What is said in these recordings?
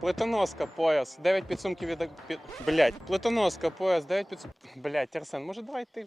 Плитоноска, пояс, 9 підсумків від... під... Блять, плитоноска, пояс, 9 підсумків... Блять, Арсен, може давай ти?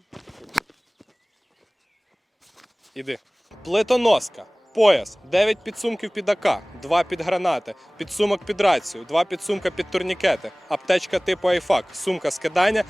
Іди. Плитоноска. Пояс, 9 підсумків під АК, 2 під гранати, підсумок під рацію, 2 підсумка під турнікети, аптечка типу айфак, сумка скидання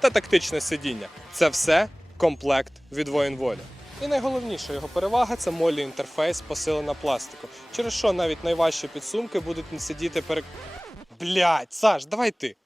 та тактичне сидіння. Це все комплект від воєнволі. І найголовніша його перевага це молі інтерфейс посилена пластику, через що навіть найважчі підсумки будуть не сидіти перек... Блять, Саш, давай ти.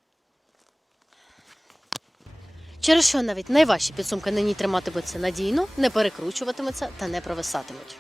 Через що навіть найважчі підсумки на ній триматимуться надійно, не перекручуватимуться та не провисатимуть.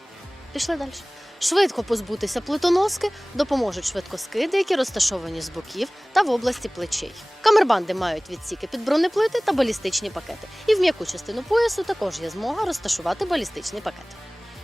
Пішли далі. Швидко позбутися плитоноски допоможуть швидкоскиди, які розташовані з боків та в області плечей. Камербанди мають відсіки під бронеплити та балістичні пакети. І в м'яку частину поясу також є змога розташувати балістичний пакет.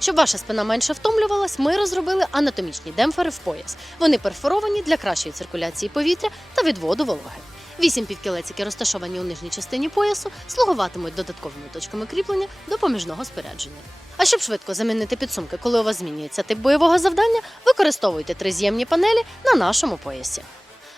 Щоб ваша спина менше втомлювалась, ми розробили анатомічні демпфери в пояс. Вони перфоровані для кращої циркуляції повітря та відводу вологи. Вісім підкілець, які розташовані у нижній частині поясу, слугуватимуть додатковими точками кріплення допоміжного спорядження. А щоб швидко замінити підсумки, коли у вас змінюється тип бойового завдання, використовуйте три з'ємні панелі на нашому поясі.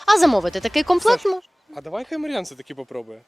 А замовити такий комплект Саш, А давай хай Мар'ян це таки попробує.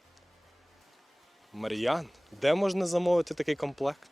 Мар'ян, де можна замовити такий комплект?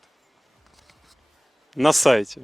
На сайті.